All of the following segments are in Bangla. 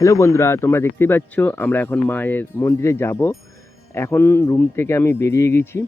হ্যালো বন্ধুরা, তোমরা দেখতেই পাচ্ছ, আমরা এখন মায়ের মন্দিরে যাব। এখন রুম থেকে আমি বেরিয়ে গেছি,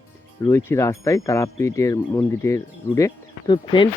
রয়েছি রাস্তায়, তারাপীঠের মন্দিরের রুটে। তো ফ্রেন্ডস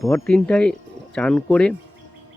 ভোর তিনটায় চান করে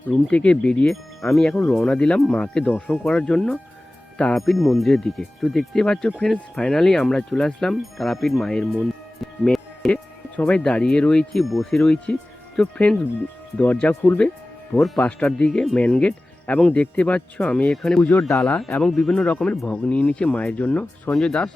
রুম থেকে বেরিয়ে আমি এখন রওনা দিলাম মাকে দর্শন করার জন্য তারাপীঠ মন্দিরের দিকে। তো দেখতেই পাচ্ছ ফ্রেন্ডস ফাইনালি আমরা চলে আসলাম তারাপীঠ মায়ের মন্দিরে। সবাই দাঁড়িয়ে রয়েছি, বসে রয়েছি। তো ফ্রেন্ডস দরজা খুলবে, ভোর পাঁচটার দিকে মেন গেট এবং দেখতে পাচ্ছ আমি এখানে পুজোর ডালা এবং বিভিন্ন রকমের ভোগ নিয়ে নিয়েছি মায়ের জন্য সঞ্জয় দাস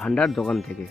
ভান্ডার দোকান থেকে।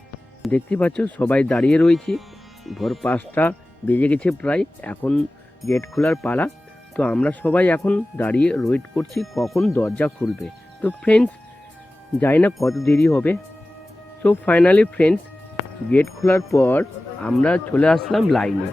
দেখতে পাচ্ছ সবাই দাঁড়িয়ে রয়েছি। ভোর পাঁচটা বেজে গেছে প্রায়। এখন গেট খোলার পালা। তো আমরা সবাই এখন দাঁড়িয়ে ওয়েট করছি কখন দরজা খুলবে। তো ফ্রেন্ডস জানি না কত দেরি হবে। সো ফাইনালি ফ্রেন্ডস গেট খোলার পর আমরা চলে আসলাম লাইনে।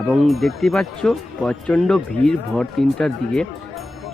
এবং দেখতে পাচ্ছ প্রচণ্ড ভিড় ভর তিনটার দিকে।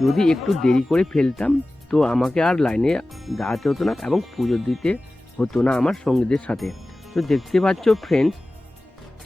যদি একটু দেরি করে ফেলতাম, তো আমাকে আর লাইনে দাঁড়াতে হতো না এবং পুজো দিতে হতো না আমার সঙ্গীদের সাথে। তো দেখতে পাচ্ছ ফ্রেন্ডস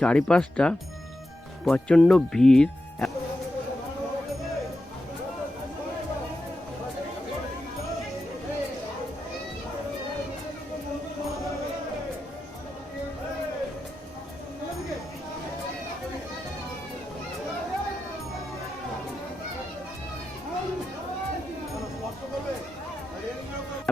চারিপাশটা প্রচণ্ড ভিড়।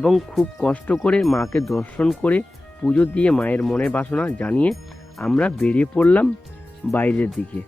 এবং খুব কষ্ট করে মাকে দর্শন করে পুজো দিয়ে মায়ের মনের বাসনা জানিয়ে আমরা বেরিয়ে পড়লাম বাইরের দিকে।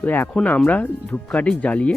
তো এখন আমরা ধূপকাঠি জ্বালিয়ে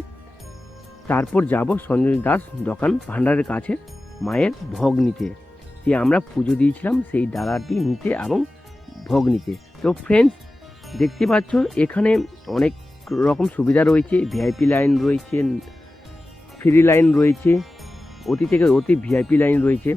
তারপর যাব সঞ্জয় দাস দোকান ভান্ডারের কাছে মায়ের ভোগ নিতে। যে আমরা পুজো দিয়েছিলাম সেই ডালাটি নিতে এবং ভোগ নিতে। তো ফ্রেন্ডস দেখতে পাচ্ছ এখানে অনেক রকম সুবিধা রয়েছে। ভিআইপি লাইন রয়েছে ফ্রি লাইন রয়েছে। অতি থেকে অতি ভিআইপি লাইন রয়েছে।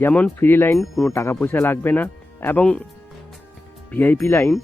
যেমন ফ্রি লাইন কোনো টাকা পয়সা লাগবে না। এবং ভিআইপি লাইন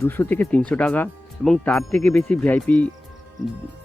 দুশো থেকে তিনশো টাকা। এবং তার থেকে বেশি ভিআইপি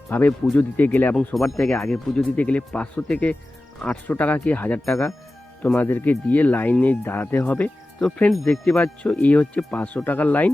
ভাবে পুজো দিতে গেলে এবং সবার থেকে আগে পুজো দিতে গেলে পাঁচশো থেকে আটশো টাকা কি হাজার টাকা তোমাদেরকে দিয়ে লাইনে দাঁড়াতে হবে। তো ফ্রেন্ডস দেখতে পাচ্ছ, এই হচ্ছে পাঁচশো টাকার লাইন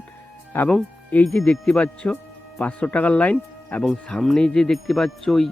এবং এই যে দেখতে পাচ্ছ, পাঁচশো টাকার লাইন এবং সামনে যে দেখতে পাচ্ছ, ওই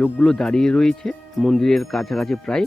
লোকগুলো দাঁড়িয়ে রয়েছে, মন্দিরের কাছাকাছি প্রায়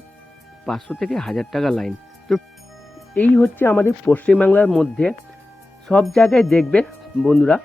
পাঁচশো থেকে হাজার টাকা লাইন। তো এই হচ্ছে আমাদের পশ্চিমবাংলার মধ্যে সব জায়গায় দেখবে বন্ধুরা,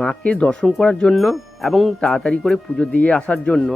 মাকে দর্শন করার জন্য এবং তাড়াতাড়ি করে পুজো দিয়ে আসার জন্য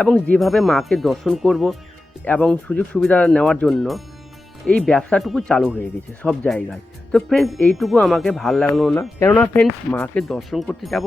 এবং যেভাবে মাকে দর্শন করব এবং সুযোগ সুবিধা নেওয়ার জন্য এই ব্যবসাটুকু চালু হয়ে গেছে সব জায়গায়। তো ফ্রেন্ডস এইটুকু আমাকে ভালো লাগল না। কেননা ফ্রেন্ডস মাকে দর্শন করতে যাব,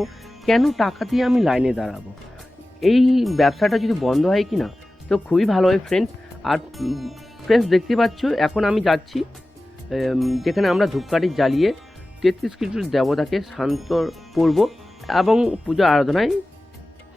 কেন টাকা দিয়ে আমি লাইনে দাঁড়াবো? এই ব্যবসাটা যদি বন্ধ হয় কি না তো খুবই ভালো হয় ফ্রেন্ডস আর ফ্রেন্ডস দেখতে পাচ্ছ, এখন আমি যাচ্ছি যেখানে আমরা ধূপকাঠি জ্বালিয়ে তেত্রিশ কোটির দেবতাকে শান্ত করব এবং পুজো আরাধনায়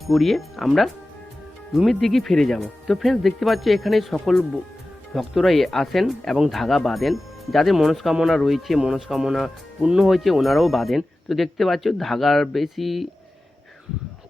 করিয়ে আমরা রুমের দিকে ফিরে যাব। তো ফ্রেন্ডস দেখতে পাচ্ছ, এখানে সকল ভক্তরা আসেন এবং ধাগা বাঁধেন, যাদের মনস্কামনা রয়েছে, মনস্কামনা পূর্ণ হয়েছে, ওনারাও বাঁধেন। তো দেখতে পাচ্ছ, ধাগার বেশি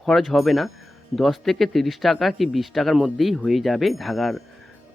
খরচ হবে না। দশ থেকে তিরিশ টাকা কি বিশ টাকার মধ্যেই হয়ে যাবে ধাগার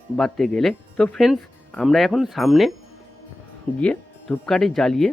বাঁধতে গেলে। তো ফ্রেন্ডস আমরা এখন সামনে গিয়ে ধূপকাঠি জ্বালিয়ে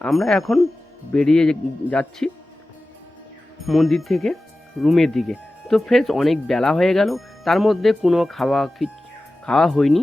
আমরা এখন বেরিয়ে যাচ্ছি মন্দির থেকে রুমের দিকে। তো ফ্রেন্ডস অনেক বেলা হয়ে গেল, তার মধ্যে কোনো খাওয়া খাওয়া হয়নি।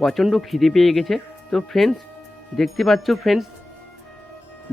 প্রচণ্ড খিদে পেয়ে গেছে। তো ফ্রেন্ডস দেখতে পাচ্ছ ফ্রেন্ডস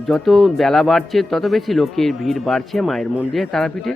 যত বেলা বাড়ছে, তত বেশি লোকের ভিড় বাড়ছে মায়ের মন্দিরে তারাপীঠে।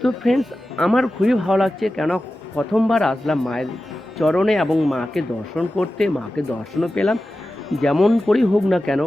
তো ফ্রেন্ডস আমার খুবই ভালো লাগছে কেন প্রথমবার আসলাম মায়ের চরণে এবং মাকে দর্শন করতে, মাকে দর্শনও পেলাম। যেমন করেই হোক না কেন,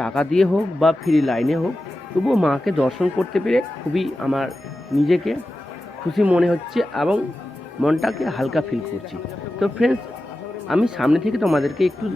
টাকা দিয়ে হোক বা ফ্রি লাইনে হোক, তবুও মাকে দর্শন করতে পেরে খুবই আমার নিজেকে খুশি মনে হচ্ছে এবং মনটাকে হালকা ফিল করছি। তো ফ্রেন্ডস আমি সামনে থেকে তোমাদেরকে একটু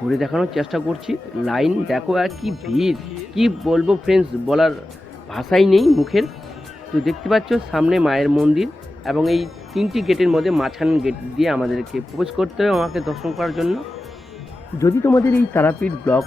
ঘুরে দেখানোর চেষ্টা করছি। লাইন দেখো আর কি ভিড়। কি বলব ফ্রেন্ডস বলার ভাষাই নেই মুখের। তো দেখতে পাচ্ছ সামনে মায়ের মন্দির এবং এই তিনটি গেটের মধ্যে মাঝখান গেট দিয়ে আমাদেরকে প্রবেশ করতে হবে আমাকে দর্শন করার জন্য। যদি তোমাদের এই তারাপীঠ ব্লগ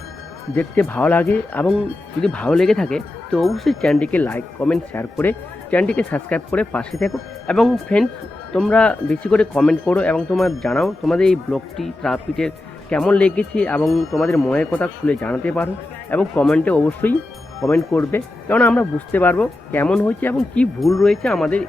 দেখতে ভালো লাগে এবং যদি ভালো লেগে থাকে, তো অবশ্যই চ্যানেলটিকে লাইক, কমেন্ট, শেয়ার করে চ্যানেলটিকে সাবস্ক্রাইব করে পাশে থাকো। এবং ফ্রেন্ডস তোমরা বেশি করে কমেন্ট করো এবং তোমার জানাও তোমাদের এই ব্লগটি, তারাপীঠের কেমন লেগেছে এবং তোমাদের মনের কথা খুলে জানাতে পারো। এবং কমেন্টে অবশ্যই কমেন্ট করবে, কেননা আমরা বুঝতে পারব কেমন হয়েছে এবং কি ভুল রয়েছে আমাদের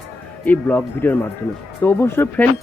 এই ব্লগ ভিডিওর মাধ্যমে। তো অবশ্যই ফ্রেন্ড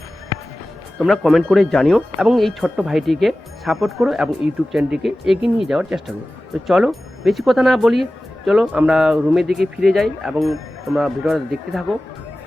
তোমরা কমেন্ট করে জানিও এবং এই ছোট্ট ভাইটিকে সাপোর্ট করো এবং ইউটিউব চ্যানেলটিকে এগিয়ে নিয়ে যাওয়ার চেষ্টা করো। তো চলো, বেশি কথা না বলি চলো আমরা রুমের দিকে ফিরে যাই এবং তোমরা ভিডিওটা দেখতে থাকো।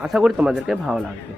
আশা করি তোমাদেরকে ভালো লাগবে।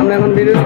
আমরা এখন বেরিয়ে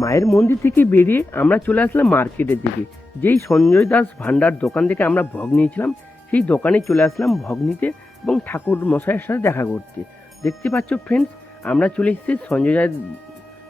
মায়ের মন্দির থেকে বেরিয়ে আমরা চলে আসলাম মার্কেটের দিকে। যেই সঞ্জয় দাস ভান্ডার দোকান থেকে আমরা ভোগ নিয়েছিলাম, সেই দোকানে চলে আসলাম ভোগ নিতে এবং ঠাকুর মশাইয়ের সাথে দেখা করতে। দেখতে পাচ্ছ ফ্রেন্ডস আমরা চলে এসেছি সঞ্জয়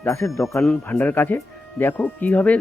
দাসের দোকান ভান্ডারের কাছে। দেখো কীভাবে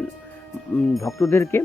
ভক্তদেরকে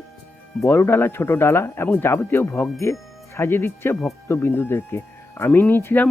বড় ডালা, ছোট ডালা এবং যাবতীয় ভোগ দিয়ে সাজিয়ে দিচ্ছে ভক্তবিন্দুদেরকে। আমি নিয়েছিলাম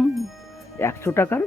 একশো টাকার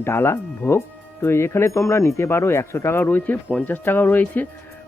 ডালা, ভোগ। তো এখানে তোমরা নিতে পারো একশো টাকা রয়েছে, পঞ্চাশ টাকা রয়েছে,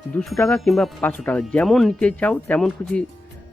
দুশো টাকা কিংবা পাঁচশো টাকা। যেমন নিতে চাও তেমন খুশি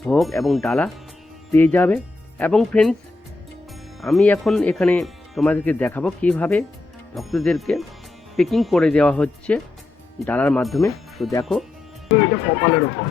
ভোগ এবং ডালা পেয়ে যাবে। এবং ফ্রেন্ডস আমি এখন এখানে তোমাদেরকে দেখাবো কীভাবে ভক্তদেরকে পেকিং করে দেওয়া হচ্ছে ডালার মাধ্যমে। তো দেখো। এটা কপালের ওপর।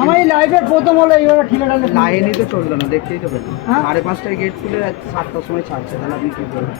আমার এই লাইভের প্রথম হলো এইভাবে ঠিলে ঢালে লাইনই তো চলল না দেখতেই তো পেলেন হ্যাঁ? সাড়ে পাঁচটায় গেট খুলে সাতটার সময় ছাড়ছে তাহলে আপনি কি করবেন?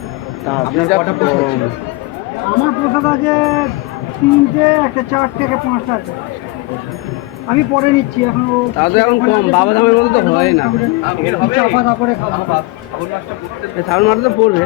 তা আপনার কটা প্রসাদ আমার প্রসাদ আছে তিনটে একটা চারটে একটা পাঁচটা আছে। আমি পরে নিচ্ছি এখন ও তা তো এখন কম, বাবা ধামের মতো তো হয় না। চাপা তারপরে খাব সাউন্ড মারতে তো পড়বে।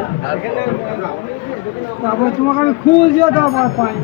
তারপরে তোমাকে আমি খুঁজছি তারপর পাইনি।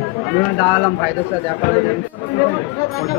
দাঁড়ালাম ভাইদের সাথে দেখা হলো যে-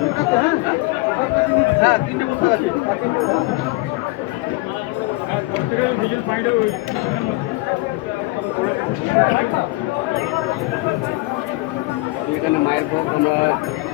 এখানে মায়ের ভোগ আমরা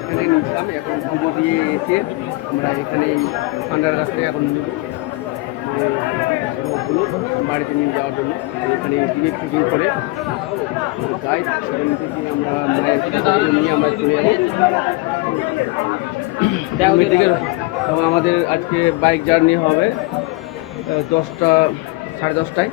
এখানে নিয়েছিলাম এখন পুজো দিয়ে এসে আমরা এখানে ঠান্ডার থেকে এখন বাড়িতে নিয়ে যাওয়ার জন্য। এখানে টিকিট ফিটিং করে। যাই সেখান থেকে আমরা মায়ের নিয়ে আমরা চলে যাব। দিকে। এবং আমাদের আজকে বাইক জার্নি হবে দশটা সাড়ে দশটায়।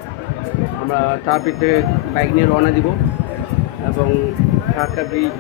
আমরা তারপর বাইক নিয়ে রওনা দিব এবং ঢাকা ব্রিজ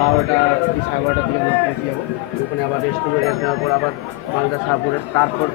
বারোটা কি সাড়ে বারোটা থেকে পৌঁছে যাব ওখানে আবার রেস্ট করে রেস্ট নেওয়ার পর আবার মালদা শাহপুরে তারপর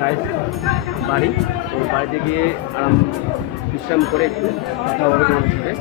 গাইড বাড়ি। তো বাড়িতে গিয়ে আরাম বিশ্রাম করে একটু কথা হবে তোমাদের সাথে।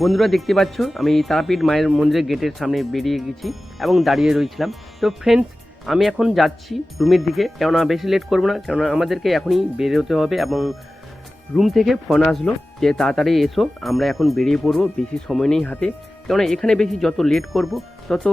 বন্ধুরা দেখতে পাচ্ছ, আমি তারাপীঠ মায়ের মন্দিরের গেটের সামনে বেরিয়ে গেছি এবং দাঁড়িয়ে রয়েছিলাম। তো ফ্রেন্ডস আমি এখন যাচ্ছি রুমের দিকে। কেননা বেশি লেট করব না, কেননা আমাদেরকে এখনই বেরোতে হবে এবং রুম থেকে ফোন আসলো যে তাড়াতাড়ি এসো, আমরা এখন বেরিয়ে পড়ব, বেশি সময় নেই হাতে। কেননা এখানে বেশি যত লেট করব, তত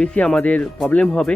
বেশি আমাদের প্রবলেম হবে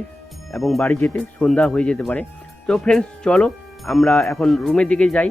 এবং বাড়ি যেতে সন্ধ্যা হয়ে যেতে পারে। তো ফ্রেন্ডস চলো আমরা এখন রুমের দিকে যাই।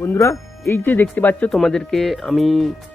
বন্ধুরা, এই যে দেখতে পাচ্ছ, তোমাদেরকে আমি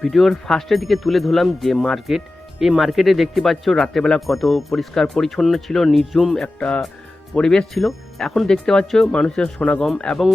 ভিডিওর ফার্স্টের দিকে তুলে ধরলাম যে মার্কেট এই মার্কেটে দেখতে পাচ্ছ, রাত্রেবেলা কত পরিষ্কার পরিচ্ছন্ন ছিল নির্জুম একটা পরিবেশ ছিল। এখন দেখতে পাচ্ছ, মানুষের সোনাগম এবং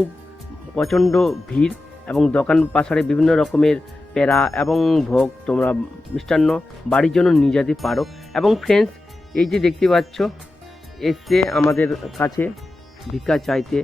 প্রচণ্ড ভিড় এবং দোকান পাশারে বিভিন্ন রকমের প্যারা এবং ভোগ তোমরা মিষ্টান্ন, বাড়ির জন্য নিয়ে যেতে পারো এবং ফ্রেন্ডস এই যে দেখতে পাচ্ছ এসছে আমাদের কাছে ভিক্ষা চাইতে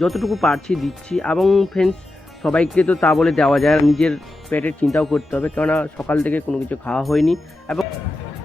যতটুকু পারছি দিচ্ছি। এবং ফ্রেন্ডস সবাইকে তো তা বলে দেওয়া যায় নিজের পেটের চিন্তাও করতে হবে, কেননা সকাল থেকে কোনো কিছু খাওয়া হয়নি। এবং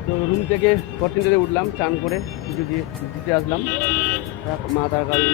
তো রুম থেকে থেকে উঠলাম, চান করে পুজো দিয়ে দিতে আসলাম। মা তারকালী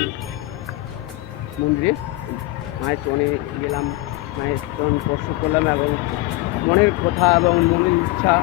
মন্দিরে, মায়ের চনে গেলাম। মায়ের চরণ স্পর্শ করলাম এবং মনের কথা এবং মনের ইচ্ছা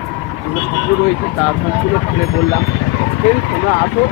যেগুলো স্বপ্ন রয়েছে তার সবগুলো খুলে বললাম। ফ্রেন্ডস তোমরা আসো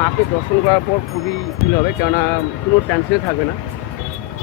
মাকে দর্শন করার পর খুবই ফিল হবে, কেননা কোনো টেনশনে থাকবে না।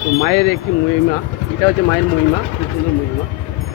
তো মায়ের একটি মহিমা, এটা হচ্ছে মায়ের মহিমা, খুব সুন্দর মহিমা।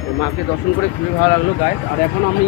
তো মাকে দর্শন করে খুবই ভালো লাগল গায়ে আর এখন আমি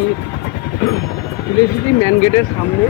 চলে এসেছি ম্যান গেটের সামনে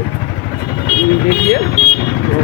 বেরিয়ে। তো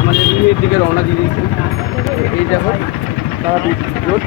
আমাদের রুমের দিকে রওনা দিয়ে দিয়েছি এই দেখো। তারা রোড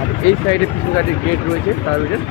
আর এই সাইডে পিছন সাইডে গেট রয়েছে প্রাইভেটের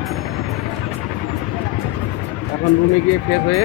এখন রুমে গিয়ে ফ্রেশ হয়ে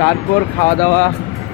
তারপর খাওয়া দাওয়া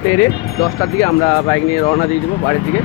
সেরে দশটার দিকে আমরা বাইক নিয়ে রওনা দিয়ে দেবো বাড়ির দিকে।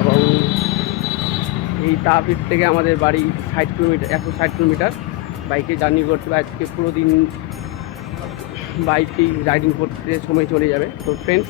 এবং এই তাপিট থেকে আমাদের বাড়ি ষাট কিলোমিটার, একশো ষাট কিলোমিটার। বাইকে জার্নি করতে আজকে পুরো দিন বাইকেই রাইডিং করতে সময় চলে যাবে। তো ফ্রেন্ডস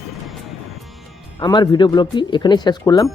আমার ভিডিও ব্লগটি এখানেই শেষ করলাম।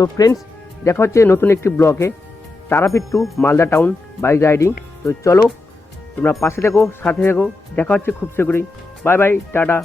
তো ফ্রেন্ডস দেখা হচ্ছে নতুন একটি ব্লকে Tarapith to Malda town bike riding তো চলো তোমরা পাশে থেকো, সাথে থেকো। দেখা হচ্ছে খুব শীঘ্রই। Bye bye tata.